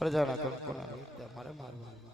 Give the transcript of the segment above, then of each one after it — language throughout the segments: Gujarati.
પ્રજાના કંકુના મારે મારવાનું.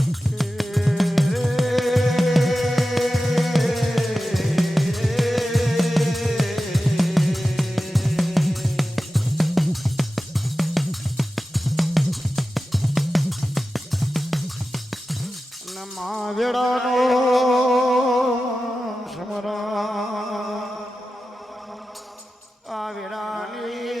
આવેરાની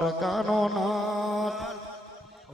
દ્વારકાનો નાથ.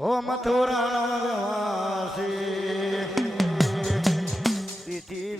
ઓ મથુરાનો વાસી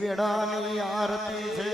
વેળાની આરતી છે.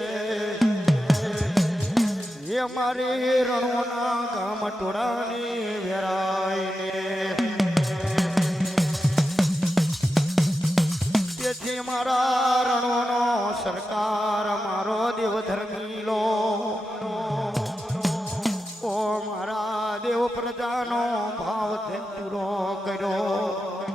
એ મારી રણોના ગામ ટોળાની વેરાઈને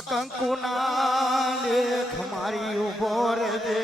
કંકુના લેખ મારી ઊભો રહેજે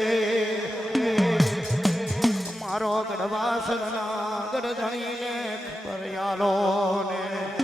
મારો ગઢવાસરના ગઢધણીને ખબર આલો ને.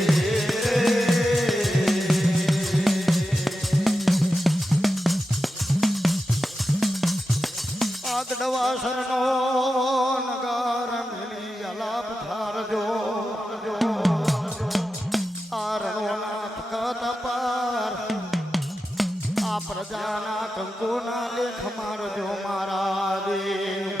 પ્રજાના કંકુના લેખ મારજો મારા દેવ.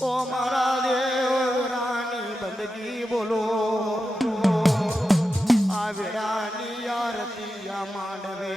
ઓ મારા દેવ રાની બંદગી બોલો. આ વેળાની આરતી આ માંડવે.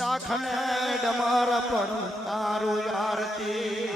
દાખને ડમાર પણ તારું આરતી.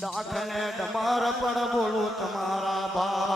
દાખને ડમાર પણ બોલું તમારા બા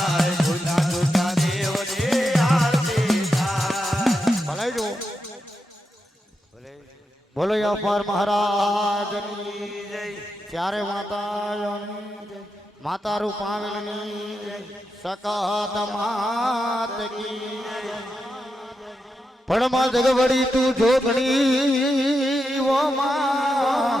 પણ માં જગવડી તું જોગણી, ઓ માં.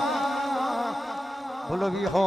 ભૂલવી હો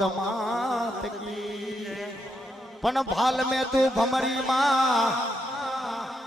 તમાત પણ ભાલ મેં તું ભમરી માં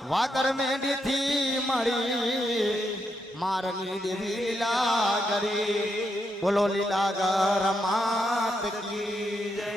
વાકર મેડી થી મળી મારની દેવી લીલા કરી બોલો લીલા ગર માત કી. જય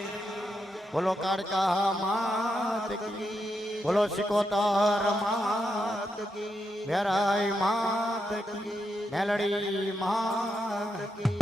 બોલો કાળકા માત કી. બોલો સિકોતર માત કી વેરાય માત કી, મેલડી માત કી.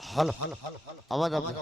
હલ હલ હલ અવાજ અવાજ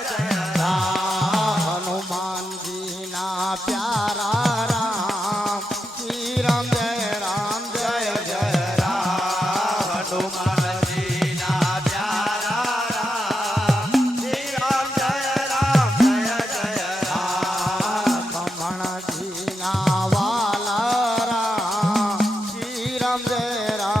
तेरा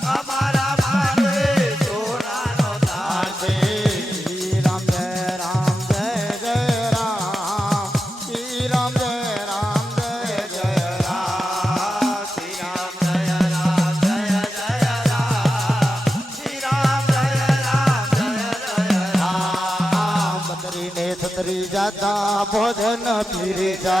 যাতা বদন ফিরে যা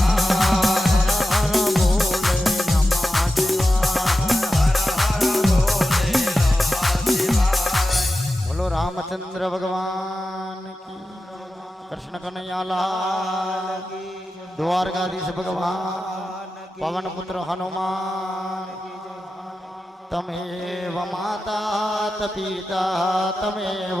તીર્થા તમેવ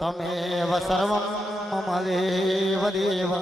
તમેવ સર્વમ મમ દેવ દેવ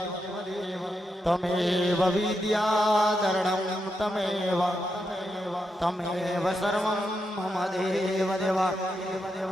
તમેવ વિદ્યાધરણમ તમેવ તમેવ સર્વમ મમ દેવ દેવ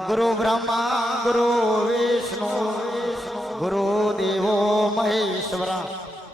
ગુરુ બ્રહ્મા ગુરુ વિષ્ણુ ગુરુ દેવો મહેશ્વર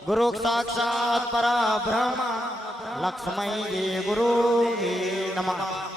ગુરુ સાક્ષાત પરા બ્રહ્મ લક્ષ્મણ ગુરુ નમઃ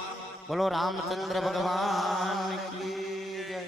બોલો રામચંદ્ર ભગવાન કી જય.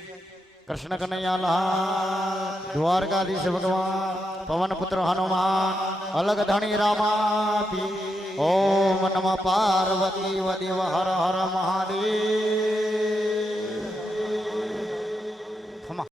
કૃષ્ણ કનૈયાલાલ, દ્વારકાધીશ ભગવાન, પવન પુત્ર હનુમાન, અલગ ધણી રામાપી, ઓમ નમ પાર્વતી વદેવ હર હર મહાદેવ.